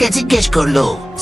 তাকে জিজ্ঞেস করল,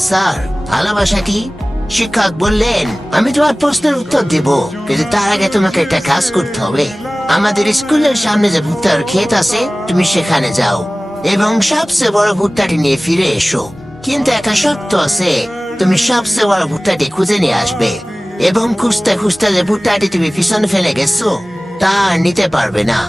স্যার, ভালোবাসা কি? শিক্ষক বললেন, আমি তোমার প্রশ্নের উত্তর দেব, কিন্তু তার আগে তোমাকে একটা কাজ করতে হবে। আমাদের স্কুলের সামনে যে ভুট্টার ক্ষেত আছে, তুমি সেখানে যাও এবং সবচেয়ে বড় ভুট্টাটি নিয়ে ফিরে এসো। কিন্তু একটা শর্ত আছে, তুমি সবচেয়ে বড় ভুট্টাটি খুঁজে নিয়ে আসবে এবং খুঁজতে খুঁজতে যে ভুট্টাটি তুমি পিছনে ফেলে গেছো, তা নিতে পারবে না।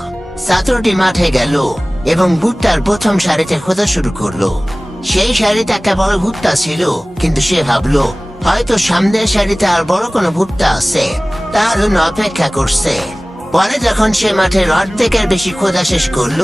ছাত্রটি মাঠে গেল এবং ভুট্টার প্রথম সারিতে খোঁজা শুরু করল। সেই সারিতে একটা বড় ভুট্টা ছিল, কিন্তু সে ভাবলো, হয়তো সামনের সারিতে আর বড় কোনো ভুট্টা আছে তার জন্য অপেক্ষা করছে। পরে যখন সে মাঠের অর্ধেকের বেশি খোঁজা শেষ করল,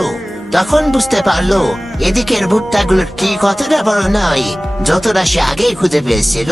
তখন বুঝতে পারল, এদিকের ভুট্টাগুলোর কি কতটা বড় নয়, যতটা সে আগেই খুঁজে পেয়েছিল।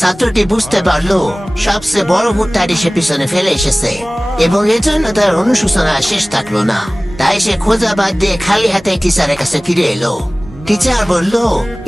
ছাত্রটি বুঝতে পারল, সবচেয়ে বড় ভুট্টাটি সে পিছনে ফেলে এসেছে, এবং এজন্য তার অনুশোচনা শেষ থাকল না। তাই সে খোঁজা বাদ দিয়ে খালি হাতে টিচারের কাছে ফিরে এলো। টিচার বলল,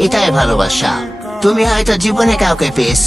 এটাই ভালোবাসা। তুমি হয়তো জীবনে কাউকে পেয়েছ,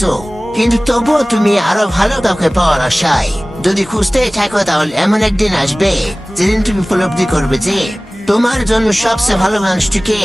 কিন্তু তবুও তুমি আরও ভালো কাউকে পাওয়ার আশায়। যদি খুঁজতেই থাকো তাহলে এমন একদিন আসবে, যেদিন তুমি উপলব্ধি করবে যে, তোমার জন্য সবচেয়ে ভালো মানুষটিকে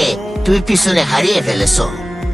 তুমি পিছনে হারিয়ে ফেলেছো।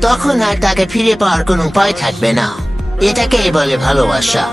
তখন আর তাকে ফিরে পাওয়ার কোনো উপায় থাকবে না। এটাকেই বলে ভালোবাসা।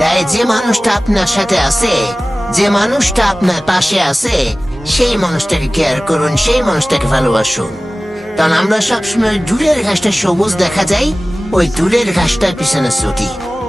তাই যে মানুষটা আপনার সাথে আছে, যে মানুষটা আপনার পাশে আছে, সেই মানুষটাকে কেয়ার করুন, সেই মানুষটাকে ভালোবাসুন। কারণ আমরা সবসময় দূরের ঘাসটা সবুজ দেখা যায়, ওই দূরের ঘাসটার পিছনে ছুটি।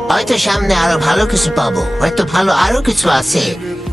হয়তো সামনে আরও ভালো কিছু পাবো, হয়তো ভালো আরও কিছু আছে।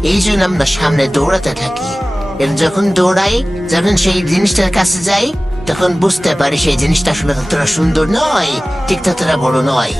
এই জন্য আমরা সামনে দৌড়াতে থাকি। যখন দৌড়াই, যখন সেই জিনিসটার কাছে যাই, তখন বুঝতে পারি সেই জিনিসটা আসলে ততটা সুন্দর নয়, ঠিক ততটা বড় নয়।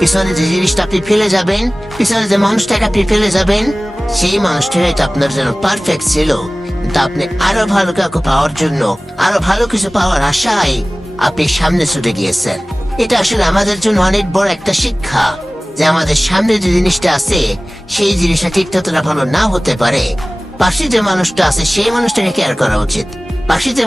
পিছনে যে জিনিসটা আপনি ফেলে যাবেন, পিছনে যে মানুষটাকে আপনি ফেলে যাবেন, সেই মানুষটা হয়তো আপনার জন্য পারফেক্ট ছিল। কিন্তু আপনি আরও ভালো কাউকে পাওয়ার জন্য, আরও ভালো কিছু পাওয়ার আশায় আপনি সামনে ছুটে গিয়েছেন। এটা আসলে আমাদের জন্য অনেক বড় একটা শিক্ষা যে আমাদের সামনে যে জিনিসটা আছে, সেই জিনিসটা ঠিক ততটা ভালো না হতে পারে। পাশে যে মানুষটা আছে, সেই মানুষটাকে কেয়ার করা উচিত। পাশে যে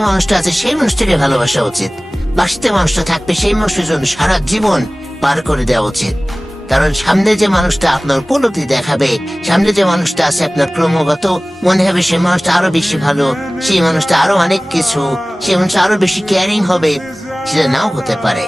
মানুষটা আছে, সেই মানুষটাকে ভালোবাসা উচিত। পাশে মানুষটা থাকবে, সেই মানুষের জন্য সারা জীবন পার করে দেওয়া উচিত। কারণ সামনে যে মানুষটা আপনার উপলব্ধি দেখাবে, সামনে যে মানুষটা আছে আপনার ক্রমাগত, মনে হবে সেই মানুষটা আরও বেশি ভালো সেই মানুষটা আরও অনেক কিছু সেই মানুষটা আরও বেশি কেয়ারিং হবে সেটা নাও হতে পারে।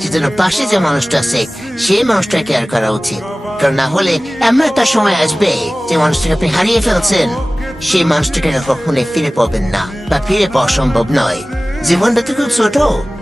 সেজন্য পাশে যে মানুষটা আছে সেই মানুষটা কেয়ার করা উচিত। কারণ না হলে এমন একটা সময় আসবে যে মানুষটাকে আপনি হারিয়ে ফেলছেন সেই মানুষটাকে আর কখনোই ফিরে পাবেন না বা ফিরে পাওয়া সম্ভব নয়। জীবনটা তো খুব ছোট।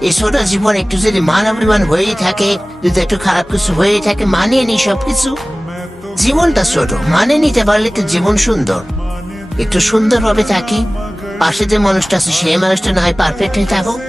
এই ছোট জীবন একটু যদি মান অভিমান হয়েই থাকে, যদি একটু খারাপ কিছু হয়েই থাকে, মানিয়ে নি সবকিছু। জীবনটা ছোট মানে নিতে পারলে তো জীবন সুন্দর। একটু সুন্দর ভাবে থাকি, পাশে যে মানুষটা আছে, সেই মানুষটা না হয় পারফেক্ট হয়ে থাকুক।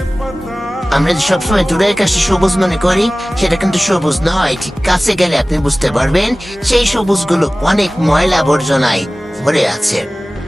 আমরা যে সবসময় দূরের কাছে সবুজ মনে করি, সেটা কিন্তু সবুজ নয়, ঠিক কাছে গেলে আপনি বুঝতে পারবেন, সেই সবুজগুলো অনেক ময়লা আবর্জনায় ভরে আছে।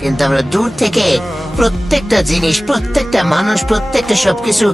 কিন্তু আমরা দূর থেকে প্রত্যেকটা জিনিস, প্রত্যেকটা মানুষ, প্রত্যেকটা সবকিছু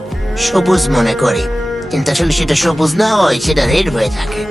সবুজ মনে করি। কিন্তু আসলে সেটা সবুজ না হয় সেটা রেড হয়ে থাকে।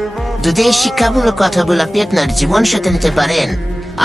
যদি এই শিক্ষামূলক কথাগুলো আপনি আপনার জীবন সাথে নিতে পারেন,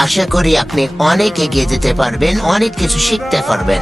আশা করি আপনি অনেক এগিয়ে যেতে পারবেন, অনেক কিছু শিখতে পারবেন।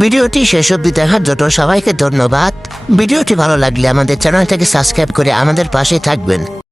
ভিডিওটি শেষ অব্দি দেখার জন্য সবাইকে ধন্যবাদ। ভিডিওটি ভালো লাগলে আমাদের চ্যানেলটাকে সাবস্ক্রাইব করে আমাদের পাশে থাকবেন।